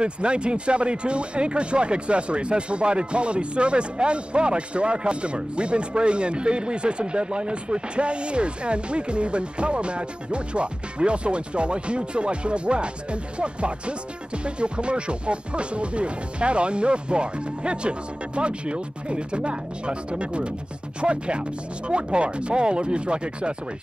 Since 1972, Anchor Truck Accessories has provided quality service and products to our customers. We've been spraying in fade-resistant bedliners for 10 years, and we can even color match your truck. We also install a huge selection of racks and truck boxes to fit your commercial or personal vehicle. Add on Nerf bars, hitches, bug shields painted to match, custom grills, truck caps, sport bars, all of your truck accessories,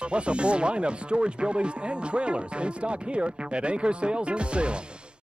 plus a full line of storage buildings and trailers in stock here at Anchor Sales in Salem.